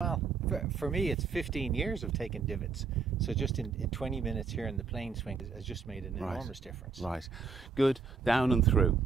Well, for, for me, it's 15 years of taking divots. So just in, in 20 minutes here in the PlaneSWING has just made an Right. enormous difference. Right. Good. Down and through.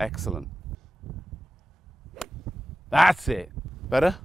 Excellent. That's it. Better?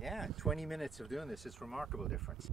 Yeah, 20 minutes of doing this is remarkable difference.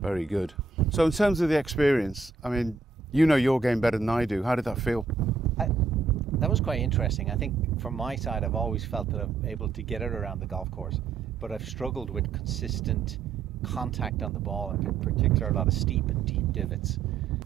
Very good. So, in terms of the experience, I mean, you know your game better than I do. How did that feel? That was quite interesting. I think from my side, I've always felt that I'm able to get it around the golf course, but I've struggled with consistent contact on the ball, and in particular, a lot of steep and deep divots.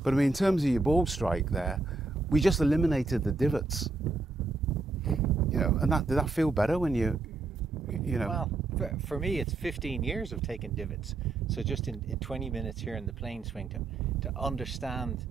But I mean, in terms of your ball strike there, we just eliminated the divots. You know, and that did that feel better when you, you know? Well, for, for me, it's 15 years of taking divots. So just in, in 20 minutes here in the PlaneSWING to, to understand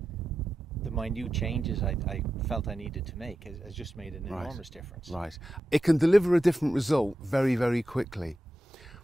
the minute changes I, I felt I needed to make has, has just made an Right. enormous difference. Right. It can deliver a different result very, very quickly.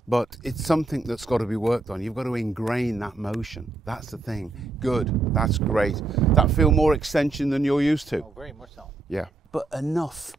But it's something that's got to be worked on. You've got to ingrain that motion. That's the thing. Good. That's great. That feel more extension than you're used to. Oh, very much so. Yeah. But enough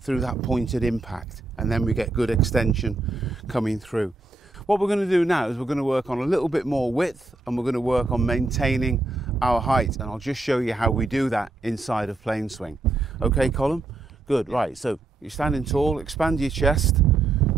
through that pointed impact, and then we get good extension coming through. What we're going to do now is we're going to work on a little bit more width and we're going to work on maintaining our height. And I'll just show you how we do that inside of PlaneSWING. Okay, Colin? Good, right. So you're standing tall, expand your chest.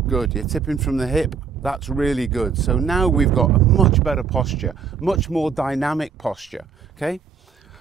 Good. You're tipping from the hip. That's really good. So now we've got a much better posture, much more dynamic posture. Okay?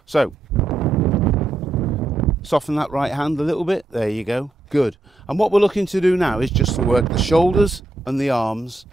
So Soften that right hand a little bit. There you go. Good. And what we're looking to do now is just to work the shoulders and the arms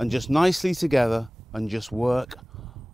and just nicely together and just work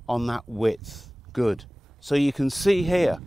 on that width. Good. So you can see here,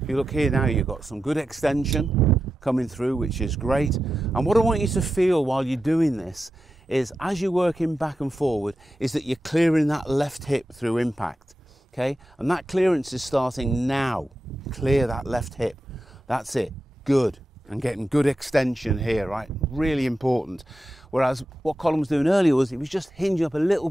if you look here now, you've got some good extension coming through, which is great. And what I want you to feel while you're doing this is as you're working back and forward, is that you're clearing that left hip through impact. Okay? And that clearance is starting now. Clear that left hip. That's it. Good. And getting good extension here, right? Really important. Whereas what Colin was doing earlier was he was just hinging up a little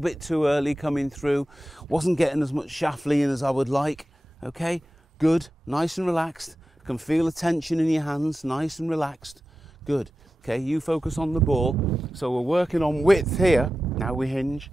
bit too early coming through, wasn't getting as much shaft lean as I would like. Okay, good, nice and relaxed. Can feel the tension in your hands, nice and relaxed. Good. Okay, you focus on the ball. So we're working on width here. Now we hinge.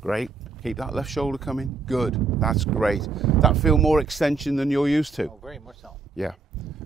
Great. Keep that left shoulder coming. Good. That's great. That feel more extension than you're used to. Oh, very much so. Yeah.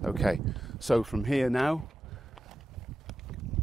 Okay. So from here now,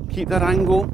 keep that angle,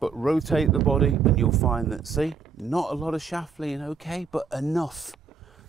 but rotate the body, and you'll find that, see, not a lot of shaft lean, okay, but enough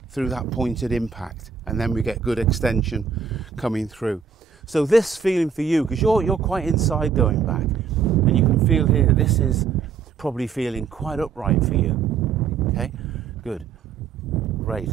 through that pointed impact. And then we get good extension coming through. So this feeling for you, because you're, you're quite inside going back, and you can feel here, this is probably feeling quite upright for you. Okay, good. Great.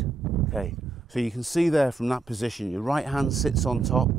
Okay. So you can see there from that position, your right hand sits on top,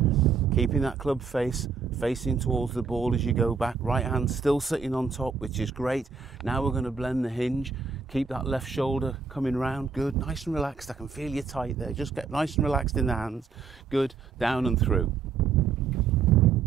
keeping that club face facing towards the ball as you go back. Right hand still sitting on top, which is great. Now we're going to blend the hinge. Keep that left shoulder coming round. Good. Nice and relaxed. I can feel you tight there. Just get nice and relaxed in the hands. Good. Down and through.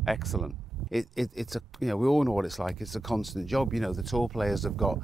Excellent. It, it, it's a you know we all know what it's like. It's a constant job. You know the tour players have got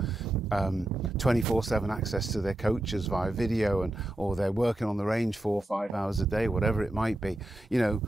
um, 24/7 access to their coaches via video, and or they're working on the range four or five hours a day, whatever it might be. You know,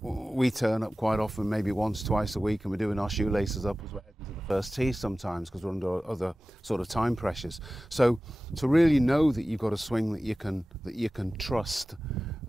we turn up quite often, maybe once, twice a week, and we're doing our shoelaces up as we're heading to the first tee sometimes because we're under other sort of time pressures. So to really know that you've got a swing that you can that you can trust,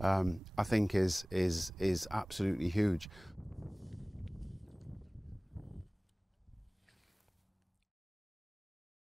um, I think is is is absolutely huge.